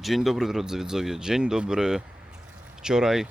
Dzień dobry drodzy widzowie, dzień dobry. Wczoraj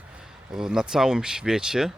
na całym świecie,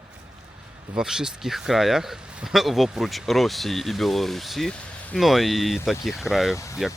we wszystkich krajach, oprócz Rosji i Białorusi, no i takich krajów jak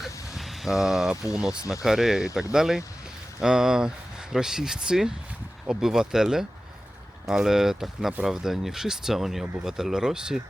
e, Północna Korea i tak dalej, e, rosyjscy obywatele, ale tak naprawdę nie wszyscy oni obywatele Rosji,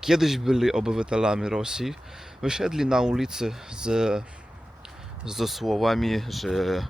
kiedyś byli obywatelami Rosji, wysiedli na ulicy z ze słowami, że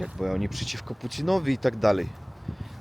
jakby oni przeciwko Putinowi i tak dalej.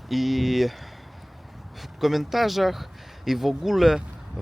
I w komentarzach i w ogóle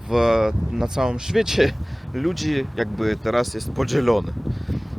w, na całym świecie ludzi jakby teraz jest podzielony.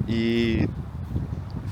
I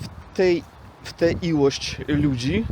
w tej, w tej ilość ludzi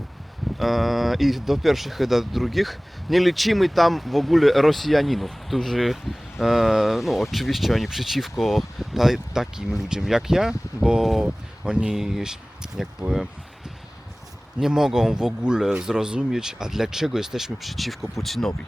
e, i do pierwszych i do drugich nie lecimy tam w ogóle Rosjaninów, którzy e, no oczywiście oni przeciwko ta, takim ludziom jak ja, bo oni jakby nie mogą w ogóle zrozumieć, a dlaczego jesteśmy przeciwko Putinowi.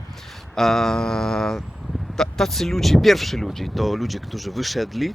A, ta, tacy ludzie, pierwsi ludzie, to ludzie, którzy wyszedli,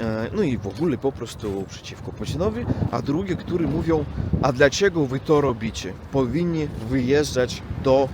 e, no i w ogóle po prostu przeciwko Putinowi, a drugie, którzy mówią, a dlaczego wy to robicie? Powinni wyjeżdżać do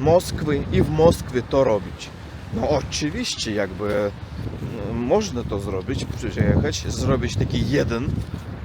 Moskwy i w Moskwie to robić. No oczywiście, jakby można to zrobić, przyjechać, zrobić taki jeden,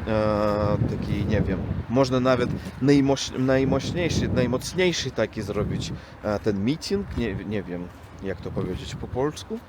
e, taki, nie wiem, można nawet najmoś, najmocniejszy, najmocniejszy taki zrobić e, ten meeting, nie, nie wiem jak to powiedzieć po polsku,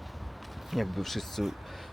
jakby wszyscy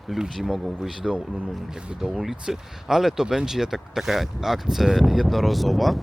ludzie mogą wyjść do, no, no, jakby do ulicy, ale to będzie tak, taka akcja jednorazowa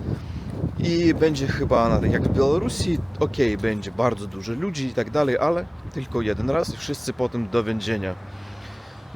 i będzie chyba na- jak w Białorusi, ok, będzie bardzo dużo ludzi i tak dalej, ale tylko jeden raz i wszyscy potem do więzienia.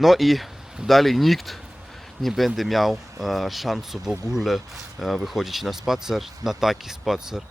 No i dalej nikt nie będzie miał e, szansu w ogóle e, wychodzić na spacer, na taki spacer,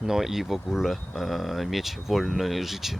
no i w ogóle e, mieć wolne życie.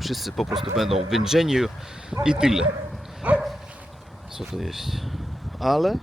Wszyscy po prostu będą w więzieniu i tyle. Co to jest? Ale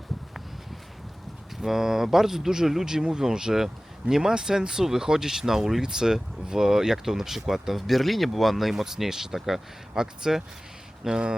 bardzo dużo ludzi mówią, że nie ma sensu wychodzić na ulicę, w, jak to na przykład tam w Berlinie była najmocniejsza taka akcja,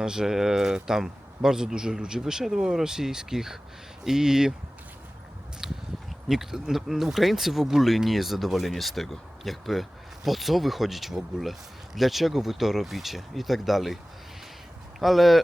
że tam bardzo dużo ludzi wyszedło rosyjskich i nikt, no, Ukraińcy w ogóle nie jest zadowoleni z tego. Jakby po co wychodzić w ogóle? Dlaczego wy to robicie? I tak dalej. Ale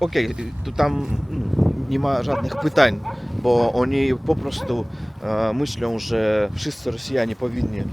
okej, tu tam mm, nie ma żadnych pytań, bo oni po prostu e, myślą, że wszyscy Rosjanie powinni e,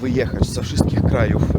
wyjechać ze wszystkich krajów, e,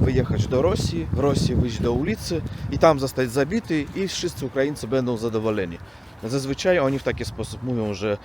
wyjechać do Rosji, w Rosji wyjść do ulicy i tam zostać zabity i wszyscy Ukraińcy będą zadowoleni. Zazwyczaj oni w taki sposób mówią, że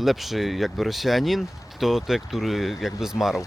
lepszy jakby Rosjanin to ten, który jakby zmarł.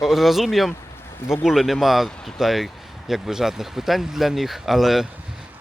Rozumiem, w ogóle nie ma tutaj jakby żadnych pytań dla nich, ale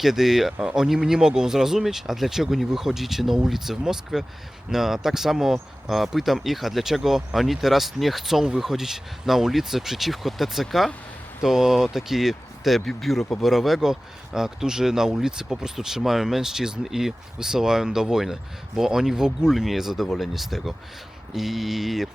kiedy e, oni nie mogą zrozumieć, a dlaczego nie wychodzicie na ulicę w Moskwie, e, tak samo pytam ich, a dlaczego oni teraz nie chcą wychodzić na ulicę przeciwko TCK, to taki te bi- biuro poborowego, którzy na ulicy po prostu trzymają mężczyzn i wysyłają do wojny, bo oni w ogóle nie są zadowoleni z tego. I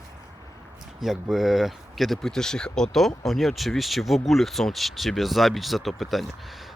jakby kiedy pytasz ich o to, oni oczywiście w ogóle chcą ci- ciebie zabić za to pytanie.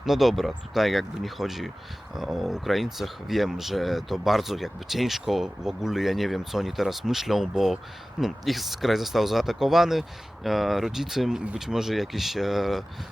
No dobra, tutaj jakby nie chodzi e, o Ukraińcach. Wiem, że to bardzo jakby ciężko. W ogóle ja nie wiem, co oni teraz myślą, bo no, ich kraj został zaatakowany. E, rodzice, być może jakiś e,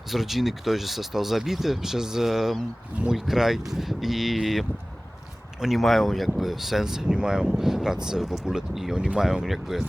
z rodziny ktoś został zabity przez mój kraj i oni mają jakby sens, oni mają rację w ogóle i oni mają jakby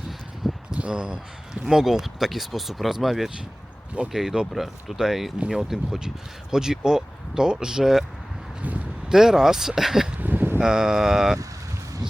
mogą w taki sposób rozmawiać. Okej, dobra, tutaj nie o tym chodzi. Chodzi o to, że teraz e,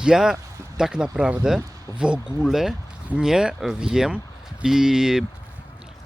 ja tak naprawdę w ogóle nie wiem i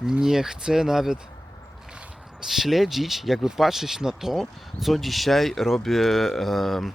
nie chcę nawet śledzić, jakby patrzeć na to, co dzisiaj robi em,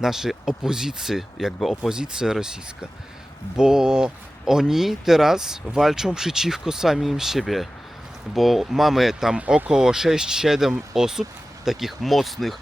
naszej opozycji, jakby opozycja rosyjska, bo oni teraz walczą przeciwko samym siebie, bo mamy tam około 6-7 osób, takich mocnych,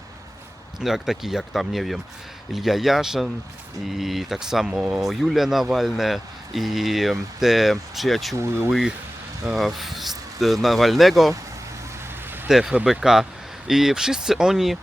jak taki jak tam, nie wiem, Ilja Jaszyn i tak samo Julia Nawalna i te przyjacióły e, w- Nawalnego, te FBK i wszyscy oni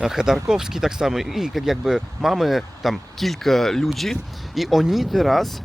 e, Chodorkowski tak samo i jak jakby mamy tam kilka ludzi i oni teraz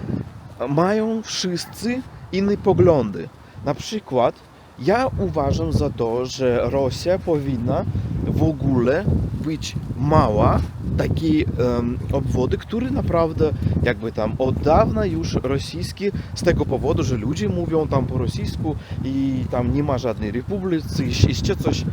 mają wszyscy inne poglądy. Na przykład ja uważam za to, że Rosja powinna w ogóle być mała takiej em, obwody, naprawdę jakby tam od dawna już rosyjski z tego powodu, że ludzie mówią tam po rosyjsku i tam nie ma żadnej republicy, jeszcze coś.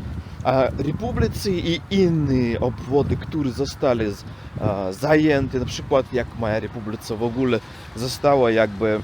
A republicy i inne obwody, które zostały e, zajęte, na przykład jak moja republika w ogóle została jakby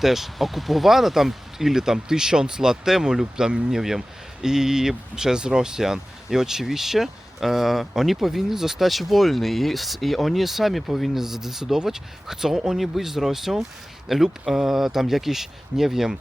też okupowana tam ile tam tysiąc lat temu lub tam nie wiem i przez Rosjan. I oczywiście e, oni powinni zostać wolni i, i oni sami powinni zdecydować chcą oni być z Rosją lub e, tam jakieś nie wiem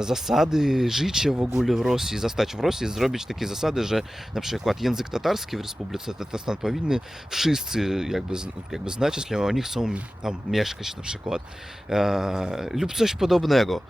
zasady życia w ogóle w Rosji, zostać w Rosji, zrobić takie zasady, że na przykład język tatarski w Republice Tatarstan powinny wszyscy jakby, jakby znać, jeśli oni chcą tam mieszkać na przykład e, lub coś podobnego,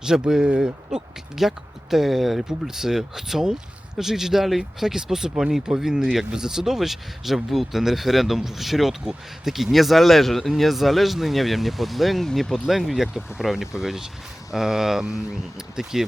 żeby no, jak te republicy chcą żyć dalej, w taki sposób oni powinny jakby zdecydować, żeby był ten referendum w środku, taki niezależny, niezależny nie wiem, niepodlęgły, niepodległy, jak to poprawnie powiedzieć, em, taki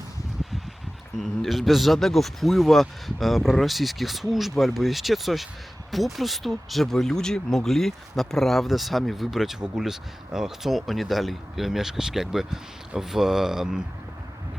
bez żadnego wpływu e, prorosyjskich służb albo jeszcze coś, po prostu, żeby ludzie mogli naprawdę sami wybrać w ogóle, e, chcą oni dalej mieszkać jakby w,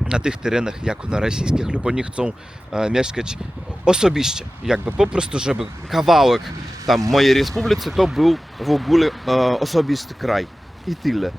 na tych terenach, jak na rosyjskich, lub oni chcą e, mieszkać osobiście, jakby po prostu, żeby kawałek tam mojej republicy to był w ogóle e, osobisty kraj i tyle.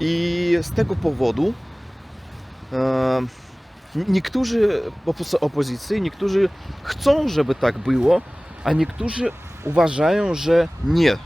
I z tego powodu e, niektórzy opozycji, niektórzy chcą, żeby tak było, a niektórzy uważają, że nie.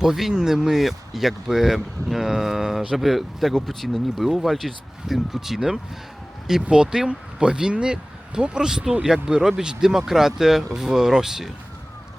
Powinny my jakby, e, żeby tego Putina nie było, walczyć z tym Putinem i po tym powinny po prostu jakby robić demokratę w Rosji.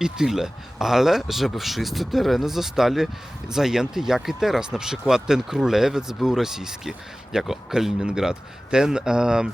I tyle. Ale żeby wszyscy tereny zostali zajęte jak i teraz. Na przykład ten królewiec był rosyjski, jako Kaliningrad. Ten, em,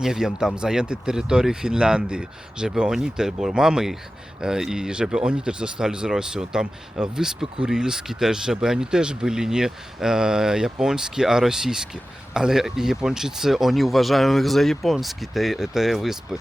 nie wiem, tam zajęte terytorie Finlandii, żeby oni też, bo mamy ich, e, i żeby oni też zostali z Rosją. Tam e, Wyspy Kurylskie też, żeby oni też byli nie e, japońskie, a rosyjskie. Ale Japończycy, oni uważają ich za japońskie, te, te wyspy.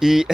I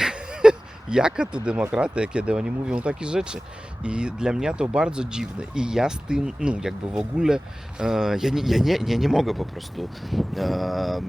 jaka to demokracja, kiedy oni mówią takie rzeczy. I dla mnie to bardzo dziwne. I ja z tym, no jakby w ogóle, e, ja, nie, ja, nie, ja nie mogę po prostu e,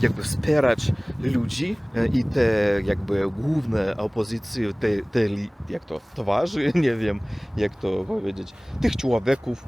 jakby wspierać ludzi e, i te jakby główne opozycje, te, te jak to, towarzy, nie wiem jak to powiedzieć, tych człowieków,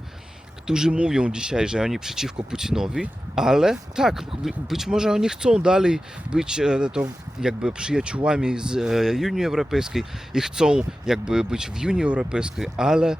którzy mówią dzisiaj, że oni przeciwko Putinowi, ale tak, by- być może oni chcą dalej być e, to jakby przyjaciółmi z e, Unii Europejskiej i chcą jakby być w Unii Europejskiej, ale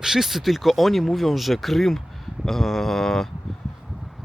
wszyscy tylko oni mówią, że Krym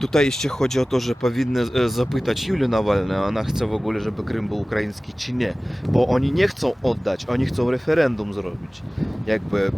Tutaj jeszcze chodzi o to, że powinny e, zapytać Julię Nawalną, ona chce w ogóle, żeby Krym był ukraiński czy nie. Bo oni nie chcą oddać, oni chcą referendum zrobić. Jakby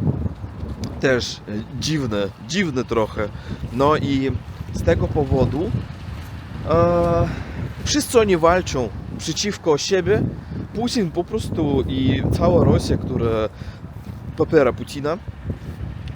też dziwne, dziwne trochę. No i z tego powodu e, wszyscy oni walczą przeciwko siebie. Putin po prostu i cała Rosja, która popiera Putina,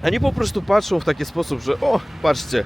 oni po prostu patrzą w taki sposób, że o, patrzcie,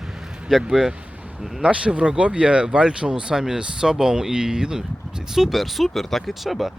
jakby nasi wrogowie walczą sami z sobą i no, super, super, tak i trzeba.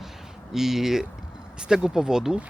I z tego powodu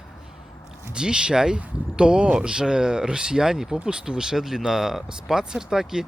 dzisiaj to, że Rosjanie po prostu wyszedli na spacer taki,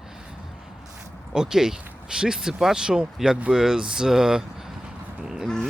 okej, wszyscy patrzą jakby z,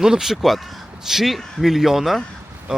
no na przykład 3 miliona e,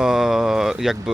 jakby,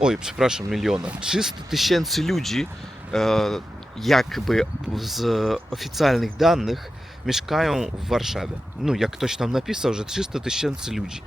oj, przepraszam, miliona, 300 tysięcy ludzi e, jakby z oficjalnych danych mieszkają w Warszawie. No, jak ktoś tam napisał, że 300 tysięcy ludzi.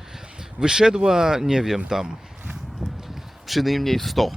Wyszedła, nie wiem, tam przynajmniej 100.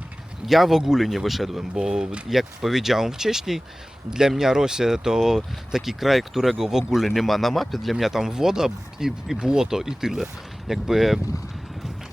Ja w ogóle nie wyszedłem, bo jak powiedziałem wcześniej, dla mnie Rosja to taki kraj, którego w ogóle nie ma na mapie. Dla mnie tam woda i, i błoto i tyle. Jakby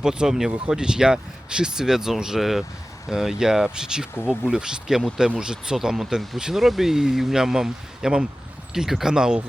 po co mnie wychodzić? Ja wszyscy wiedzą, że E, ja przeciwko w ogóle wszystkiemu temu, że co tam ten Putin robi i ja mam, ja mam kilka kanałów,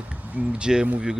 gdzie mówię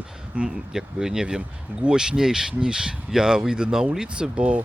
jakby, nie wiem, głośniejszy niż ja wyjdę na ulicę, bo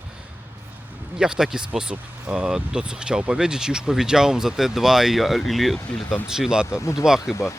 ja w taki sposób e, to, co chciał powiedzieć, już powiedziałem za te dwa ili, e, ili tam trzy lata, no dwa chyba.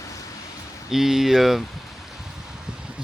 I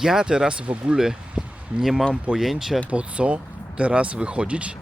ja teraz w ogóle nie mam pojęcia, po co teraz wychodzić,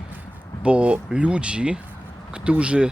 bo ludzi którzy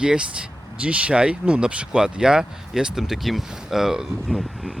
jest dzisiaj, no na przykład ja jestem takim, e, no,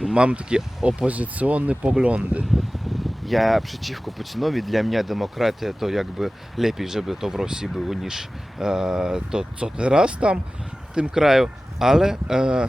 mam takie opozycjonne poglądy. Ja przeciwko Putinowi, dla mnie demokracja to jakby lepiej, żeby to w Rosji było niż e, to, co teraz tam w tym kraju, ale e,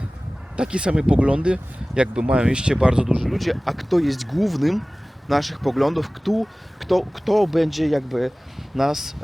takie same poglądy jakby mają jeszcze bardzo dużo ludzi, a kto jest głównym naszych poglądów, kto, kto, kto będzie jakby nas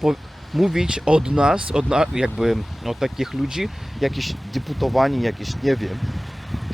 po, mówić od nas, od na, jakby od takich ludzi, jakieś deputowani, jakieś, nie wiem,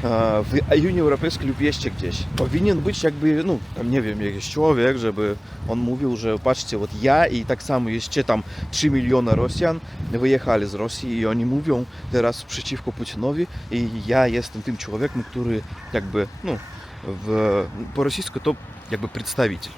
e, w Unii Europejskiej lub jeszcze gdzieś. Powinien być jakby, no, tam nie wiem, jakiś człowiek, żeby on mówił, że patrzcie, вот ja i tak samo jeszcze tam 3 miliony Rosjan wyjechali z Rosji i oni mówią teraz przeciwko Putinowi i ja jestem tym człowiekiem, który jakby, no, w, po rosyjsku to jakby przedstawiciel.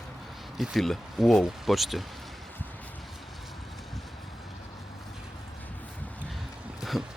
I tyle. Wow, patrzcie.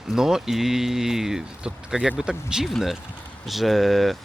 No i to tak jakby tak dziwne, że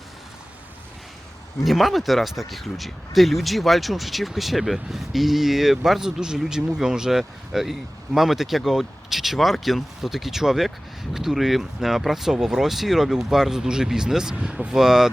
nie mamy teraz takich ludzi. Te ludzie walczą przeciwko siebie. I bardzo dużo ludzi mówią, że e, mamy takiego Czyczwarkin, to taki człowiek, który e, pracował w Rosji, robił bardzo duży biznes w,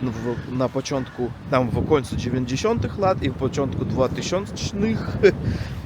w, na początku, tam w końcu 90 lat i w początku 2000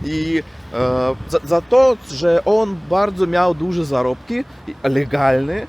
i e, za, za to, że on bardzo miał duże zarobki legalne,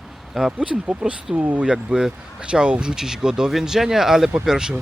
Putin po prostu jakby chciał wrzucić go do więzienia, ale po pierwsze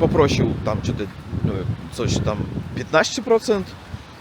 poprosił tam czy coś tam 15%,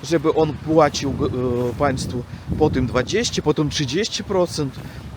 żeby on płacił e, państwu, potem 20%, potem 30%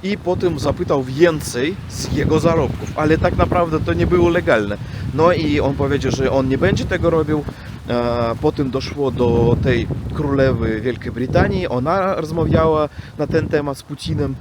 i potem zapytał więcej z jego zarobków, ale tak naprawdę to nie było legalne. No i on powiedział, że on nie będzie tego robił. E, Potem doszło do tej królewy Wielkiej Brytanii, ona rozmawiała na ten temat z Putinem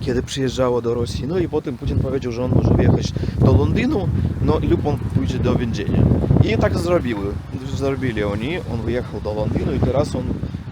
kiedy przyjeżdżało do Rosji. No i potem Putin powiedział, że on może wyjechać do Londynu, no lub on pójdzie do więzienia. I tak zrobiły. Zrobili oni. On wyjechał do Londynu i teraz on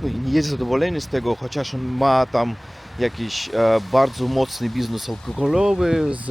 no, nie jest zadowolony z tego, chociaż on ma tam jakiś e, bardzo mocny biznes alkoholowy z,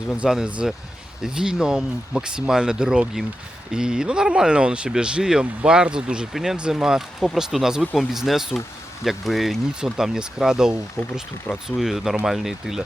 związany z winą maksymalnie drogim i no normalnie on sobie żyje, bardzo dużo pieniędzy ma, po prostu na zwykłym biznesu jakby nic on tam nie skradał, po prostu pracuje normalnie i tyle.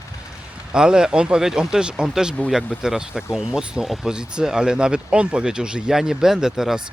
Ale on powiedział, on też, on też był jakby teraz w taką mocną opozycję, ale nawet on powiedział, że ja nie będę teraz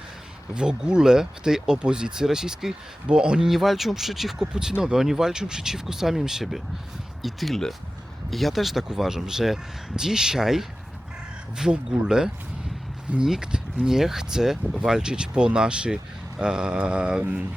w ogóle w tej opozycji rosyjskiej, bo oni nie walczą przeciwko Putinowi, oni walczą przeciwko samym siebie. I tyle. I ja też tak uważam, że dzisiaj w ogóle nikt nie chce walczyć po naszej em,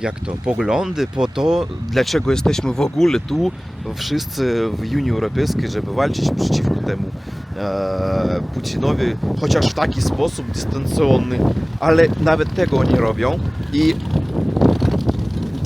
jak to, poglądy, po to, dlaczego jesteśmy w ogóle tu, wszyscy w Unii Europejskiej, żeby walczyć przeciwko temu e, Putinowi, chociaż w taki sposób dystancjonny, ale nawet tego nie robią i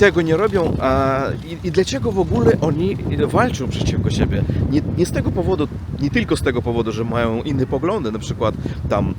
tego nie robią, a, i, i dlaczego w ogóle oni walczą przeciwko siebie? Nie, nie z tego powodu, nie tylko z tego powodu, że mają inne poglądy, na przykład tam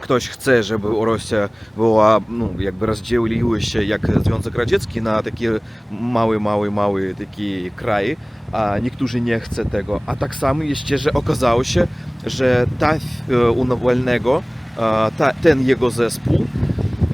ktoś chce, żeby Rosja była, no, jakby rozdzieliły się jak Związek Radziecki na takie małe, małe, małe takie kraje, a niektórzy nie chcą tego. A tak samo jeszcze, że okazało się, że ta e, u Nawalnego, e, ta, ten jego zespół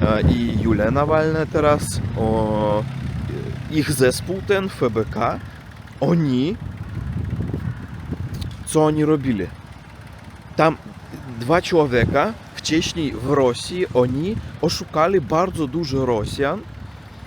e, i Julia Nawalna teraz, o, ich zespół ten, FBK, oni, co oni robili? Tam dwa człowieka wcześniej w Rosji oni oszukali bardzo dużo Rosjan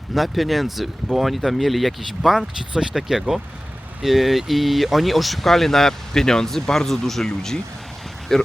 na pieniędzy, bo oni tam mieli jakiś bank czy coś takiego i, i oni oszukali na pieniądze bardzo dużo ludzi,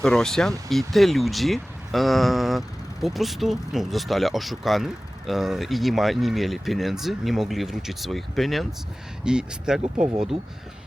Rosjan i te ludzi e, po prostu no, zostali oszukani e, i nie, ma, nie mieli pieniędzy, nie mogli wrócić swoich pieniędzy i z tego powodu e,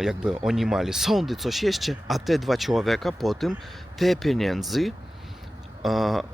jakby oni mieli sądy, coś jeszcze, a te dwa człowieka potem te pieniądze e,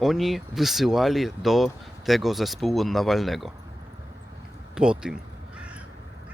oni wysyłali do tego zespołu Nawalnego. Po tym.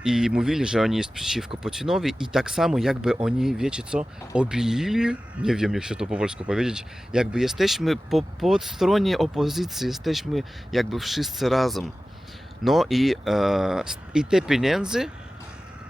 i mówili, że oni jest przeciwko Putinowi i tak samo jakby oni, wiecie co, obilili, nie wiem jak się to po polsku powiedzieć, jakby jesteśmy po, po stronie opozycji, jesteśmy jakby wszyscy razem. No i, e, i te pieniądze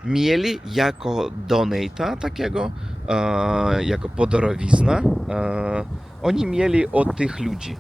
mieli jako donata takiego, e, jako podarowizna, e, oni mieli od tych ludzi.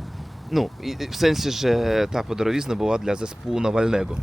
No, w sensie, że ta podarowizna była dla zespołu Nawalnego.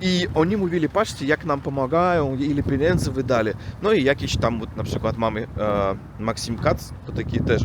I oni mówili, patrzcie, jak nam pomagają, ile pieniędzy wydali. No i jakiś tam, na przykład mamy e, Maksim Kac, to taki też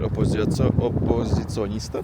opozycjonista,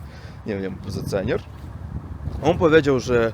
nie wiem, opozycjoner. On powiedział, że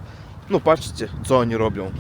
no patrzcie, co oni robią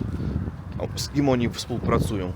z kim oni współpracują.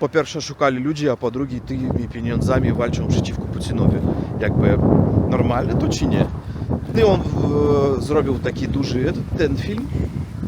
Po pierwsze szukali ludzi, a po drugie tymi pieniądzami walczą przeciwko Putinowi. Jakby normalne to czy nie? I on e, zrobił taki duży ten film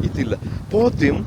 i tyle. Po tym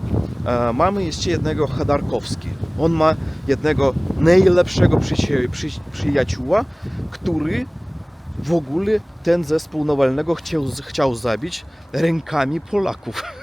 e, mamy jeszcze jednego Chodorkowski. On ma jednego najlepszego przyjaci- przy, przyjacióła, który w ogóle ten zespół Nawalnego chciał, chciał zabić rękami Polaków.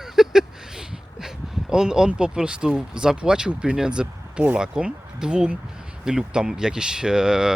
on, on po prostu zapłacił pieniądze Polakom, dwóm lub tam jakiejś e,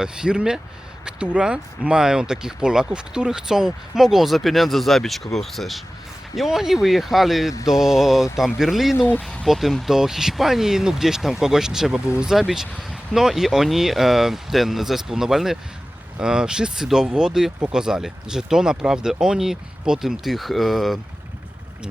firmie, która mają takich Polaków, którzy chcą, mogą za pieniądze zabić kogo chcesz. I oni wyjechali do tam Berlinu, potem do Hiszpanii, no gdzieś tam kogoś trzeba było zabić. No i oni, e, ten zespół Nawalny, e, wszyscy dowody pokazali, że to naprawdę oni, potem tych,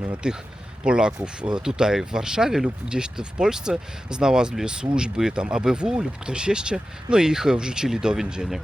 e, tych Polaków e, tutaj w Warszawie lub gdzieś w Polsce znalazły służby tam ABW lub ktoś jeszcze, no i ich wrzucili do więzienia.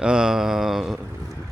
E,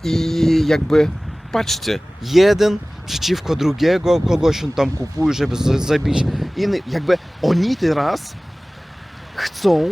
I jakby patrzcie, jeden przeciwko drugiego, kogoś on tam kupuje, żeby zabić inny. Jakby oni teraz chcą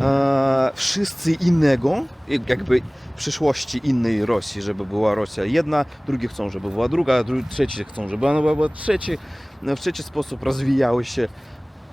e, wszyscy innego, jakby przyszłości innej Rosji, żeby była Rosja jedna, drugi chcą, żeby była druga, dru- trzeci chcą, żeby ona była trzeci, w trzeci sposób rozwijały się,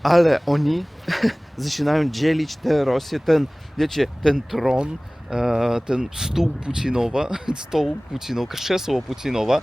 ale oni zaczynają dzielić tę Rosję, ten, wiecie, ten tron, e, ten stół Putinowa, stoł Putinowa, krzesło Putinowa,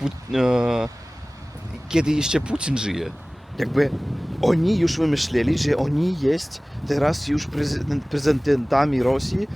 Pu- e, kiedy jeszcze Putin żyje. Jakby oni już wymyśleli, że oni jest teraz już prezydent, prezydentami Rosji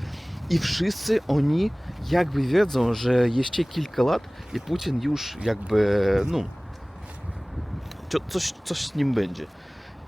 i wszyscy oni jakby wiedzą, że jeszcze kilka lat i Putin już jakby, no, co- coś, coś z nim będzie.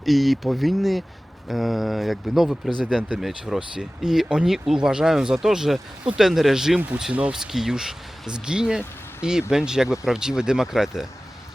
I powinny e, jakby nowe prezydenty mieć w Rosji. I oni uważają za to, że no, ten reżim putinowski już zginie i będzie jakby prawdziwa demokracja.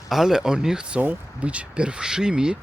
Ale oni chcą być pierwszymi,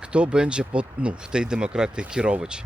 kto będzie pod, no, w tej demokracji kierować.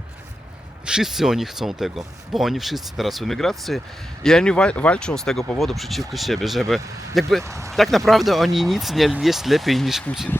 Wszyscy oni chcą tego, bo oni wszyscy teraz w emigracji i oni wal, walczą z tego powodu przeciwko siebie, żeby jakby tak naprawdę oni nic nie jest lepiej niż Putin.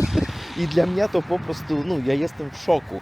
I dla mnie to po prostu, no ja jestem w szoku.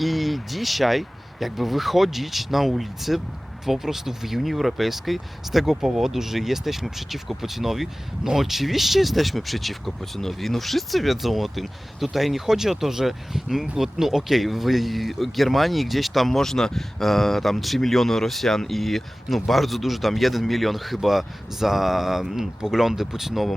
I dzisiaj jakby wychodzić na ulicę po prostu w Unii Europejskiej z tego powodu, że jesteśmy przeciwko Putinowi? No oczywiście jesteśmy przeciwko Putinowi, no wszyscy wiedzą o tym. Tutaj nie chodzi o to, że no, no okej, okay, w Germanii gdzieś tam można e, tam 3 miliony Rosjan i no bardzo dużo, tam 1 milion chyba za no, poglądy Putinowe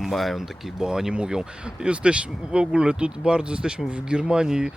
mają takie, bo oni mówią jesteś w ogóle, tu bardzo jesteśmy w Germanii,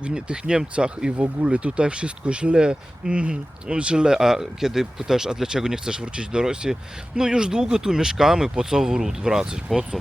w nie, tych Niemcach i w ogóle tutaj wszystko źle, mm, źle, a kiedy pytasz, a dlaczego nie chcesz wrócić do Rosji, no już długo tu mieszkamy, po co wracać, po co?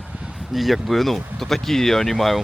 I jakby, no, to taki oni mają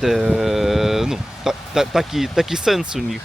te, no, ta, ta, taki, taki sens u nich.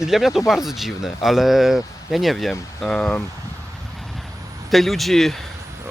I dla mnie to bardzo dziwne, ale ja nie wiem. Te ludzie,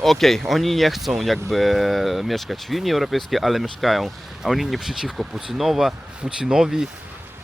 okej, oni nie chcą jakby mieszkać w Unii Europejskiej, ale mieszkają, a oni nie przeciwko Putinowa, Putinowi,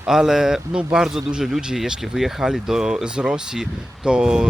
ale no bardzo dużo ludzi, jeśli wyjechali do, z Rosji, to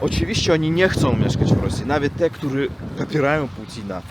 oczywiście oni nie chcą mieszkać w Rosji, nawet te, którzy popierają Putina.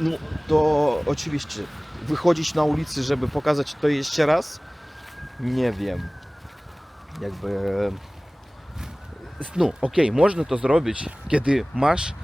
No to oczywiście wychodzić na ulicy, żeby pokazać to jeszcze raz, nie wiem. Jakby no okej, można to zrobić, kiedy masz,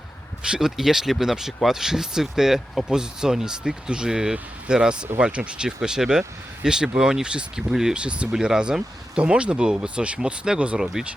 jeśli by na przykład wszyscy te opozycjonisty, którzy teraz walczą przeciwko siebie, jeśli by oni wszyscy byli, wszyscy byli razem, to można byłoby coś mocnego zrobić,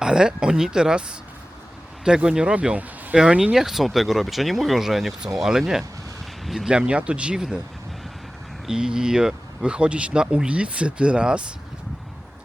ale oni teraz tego nie robią. I oni nie chcą tego robić, oni mówią, że nie chcą, ale nie. I dla mnie to dziwne. i wychodzić na ulicę teraz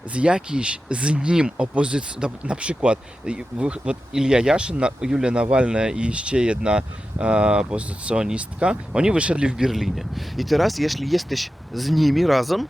z jakiejś z nim opozycji, na, na przykład y, wy- вот Илья Яшин, Na- Юлия Навальная i jeszcze jedna e, opozycjonistka, oni wyszedli w Berlinie. I teraz, jeśli jesteś z nimi razem,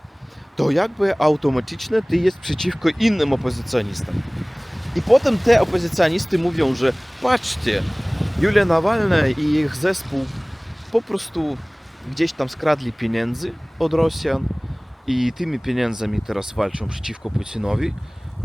to jakby automatycznie ty jest przeciwko innym opozycjonistom. I potem te opozycjonisty mówią, że patrzcie, Julia Nawalna i ich zespół po prostu gdzieś tam skradli pieniędzy od Rosjan i tymi pieniędzmi teraz walczą przeciwko Putinowi,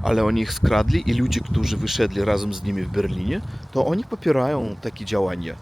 ale oni ich skradli i ludzie, którzy wyszedli razem z nimi w Berlinie, to oni popierają takie działania.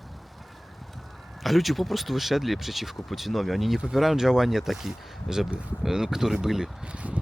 A ludzie po prostu wyszedli przeciwko Putinowi. Oni nie popierają działania takie, żeby, e, które byli,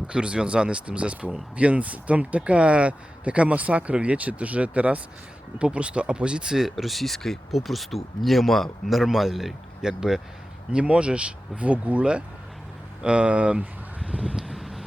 które związane z tym zespołem. Więc tam taka, taka masakra, wiecie, że teraz po prostu opozycji rosyjskiej po prostu nie ma normalnej. Jakby nie możesz w ogóle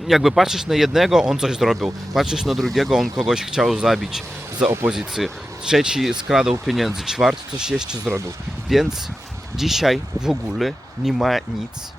jakby patrzysz na jednego, on coś zrobił. Patrzysz na drugiego, on kogoś chciał zabić za opozycję. Trzeci skradał pieniędzy, czwarty coś jeszcze zrobił. Więc dzisiaj w ogóle nie ma nic,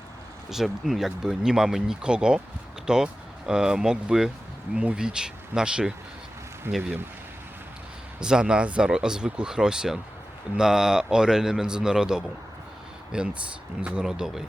że no, jakby nie mamy nikogo, kto e, mógłby mówić naszych, nie wiem, za nas, za zwykłych Rosjan na arenę międzynarodową. Więc międzynarodowej.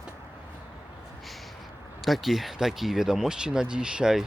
Takie, takie wiadomości na dzisiaj.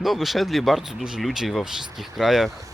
No, wyszedli bardzo dużo ludzi we wszystkich krajach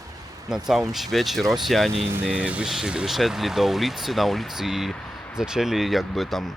na całym świecie. Rosjanie wyszli, wyszedli do ulicy, na ulicy i zaczęli jakby tam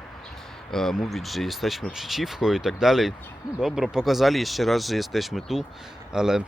e, mówić, że jesteśmy przeciwko i tak dalej. No dobra, pokazali jeszcze raz, że jesteśmy tu, ale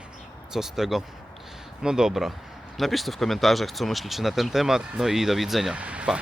co z tego? No dobra. Napiszcie w komentarzach, co myślicie na ten temat. No i do widzenia. Pa!